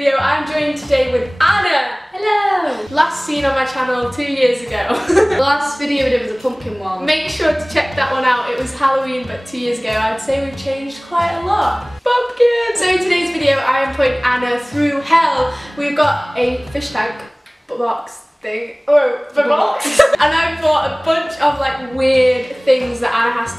video. I'm joined today with Anna. Hello! Last seen on my channel two years ago. The last video we did was a pumpkin one. Make sure to check that one out. It was Halloween, but two years ago. I'd say we've changed quite a lot. Pumpkin! So in today's video, I am putting Anna through hell. We've got a fish tank box thing. Oh, the box. and I've bought a bunch of like weird things that Anna has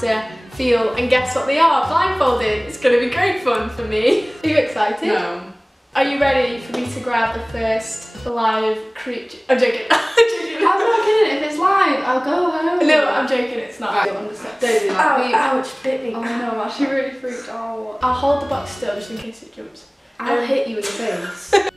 to feel and guess what they are blindfolded. It's gonna be great fun for me. Are you excited? No. Are you ready for me to grab the first live creature? I'm joking. I'm joking. I'm not kidding, if it's live, I'll go home. No, I'm joking, it's not. I don't understand. Don't do that. Ow, We- ouch, bit me. Oh no, I'm actually really freaked out. I'll hold the box still just in case it jumps. I'll Um, hit you in the face.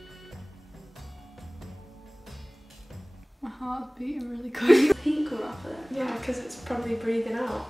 My heart's beating really quick. Heat coming off it. Yeah, because it's probably breathing out.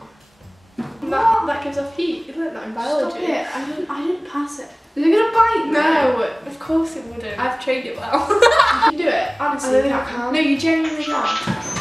That, that gives off heat, isn't it? That in biology. Stop it. I didn't, I didn't pass it. Is it gonna bite me? No, of course it wouldn't. I've trained it well. You can do it. Honestly, I you think I can. can. No, you genuinely can.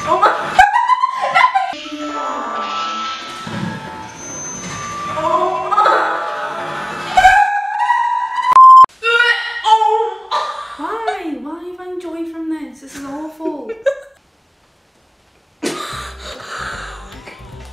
Oh my. Why? Why are you finding joy from this? This is awful.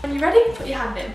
Are you ready? Put your hand in.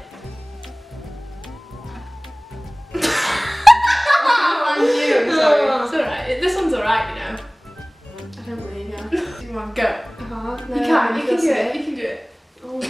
I don't you. Come on, go. Uh-huh. you can, you can do it. You can do it. Oh.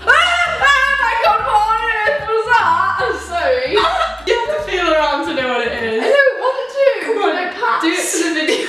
Ah, ah, my god, what on earth was that? I'm sorry. you have to feel around to know what it I is. don't want to. Come on, I pass. do it for the video.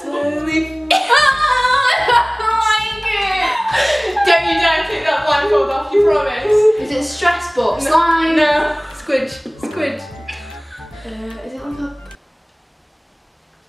Slowly. Don't you dare take that blindfold off, you promise. Is it stress box? Slime. No. Squidge. Squidge. Uh, is it like a?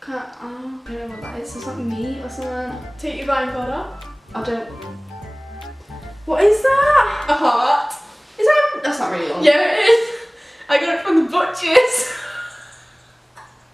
Can't, oh, I don't know what that is. It's like meat or something. Take your blindfold off. I don't. What is that? A heart. Is that? That's not really real. Yeah, it is. I got it from the butchers.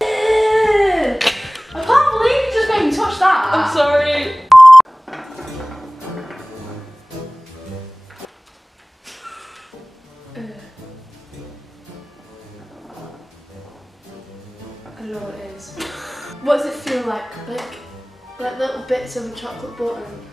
I can't believe you just made me touch that. I'm sorry. Uh, I don't know what it is. What does it feel like? Like, like little bits of a chocolate button.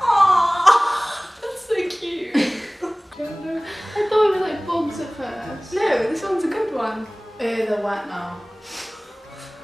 Aww, that's so cute. I thought it was like bugs at first. no, this one's a good one. Ew, they're wet now.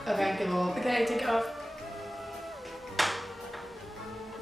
Okay, give up. Okay, take it off.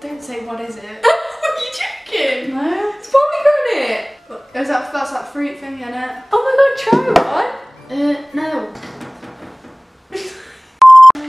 Don't say what is it. Are you joking? No. It's pomegranate. Is that that's that fruit thing in it? Oh my god, try one. Uh, no.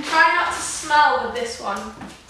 Try not to smell with this one.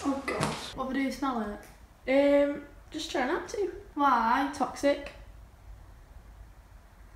Oh gosh. What would you smell it? Um, just try not to. Why? Toxic.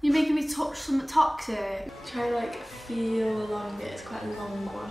You're making me touch something toxic. Try like feel along it. It's quite a long one.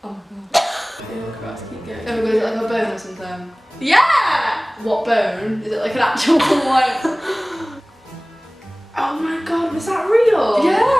oh my god. Feel cross. Keep going. Oh, is it like a bone or something? Yeah. What bone? Is it like an actual one? oh my god, was that real? Yeah.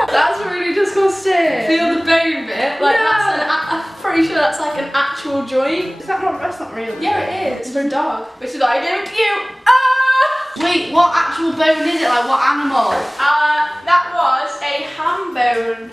Really. Feel the bone bit. Like No. that's an. I'm pretty sure that's like an actual joint. Is that not? That's not real. Yeah, it? is. It's for a dog. Which is I gave it to you. Ah! Wait, what actual bone is it? Like what animal? Uh, that was a ham bone.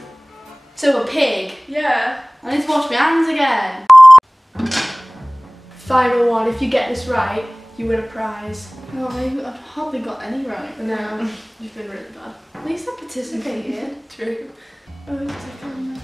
So a pig. Yeah. I need to wash my hands again. Final one. If you get this right, you win a prize. Oh, I- I've hardly got any right. No, you've been really bad. At least I participated. True. oh, it's like on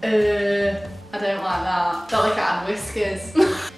there. Uh, I don't like that. Felt like I had whiskers.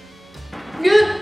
Good.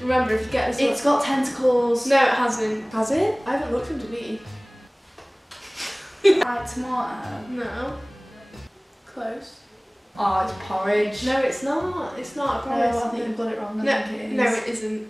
Remember, if you get this it's got tentacles. No, it hasn't. Has it? I haven't looked underneath. Right, tomato. No. Close. Oh, it's porridge. No, it's not. It's not. I No. I think you've got it wrong. I no, think it is. no, it isn't.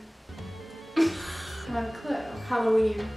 Can I have a clue? Halloween.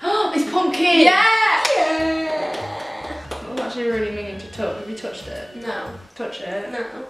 it's pumpkin! Yeah! Yeah! I was actually really meaning to touch. Have you touched it? No. Touch it. No.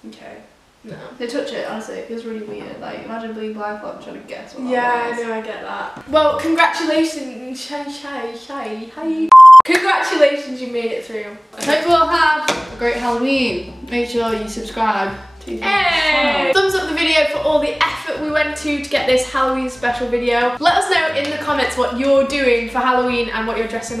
Okay. No. They touch it, honestly. It feels really weird. Like, imagine being blindfolded trying to guess what Yeah, I know, I get that. Well, congratulations, shy, shy, shy, hi. Congratulations, you made it through. I hope you all have a great Halloween. Make sure you subscribe to the Hey! Thumbs up the video for all the effort we went to to get this Halloween special video. Let us know in the comments what you're doing for Halloween and what you're dressing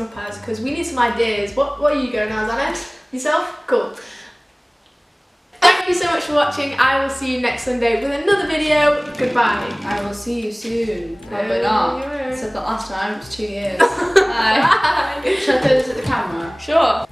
up as because we need some ideas. What, what are you going as, Anna? Yourself? Cool. Thank you so much for watching. I will see you next Sunday with another video. Goodbye. I will see you soon. Probably Oh, not. you will. I said that last time, it was two years. Bye. Should I throw this at the camera? Sure.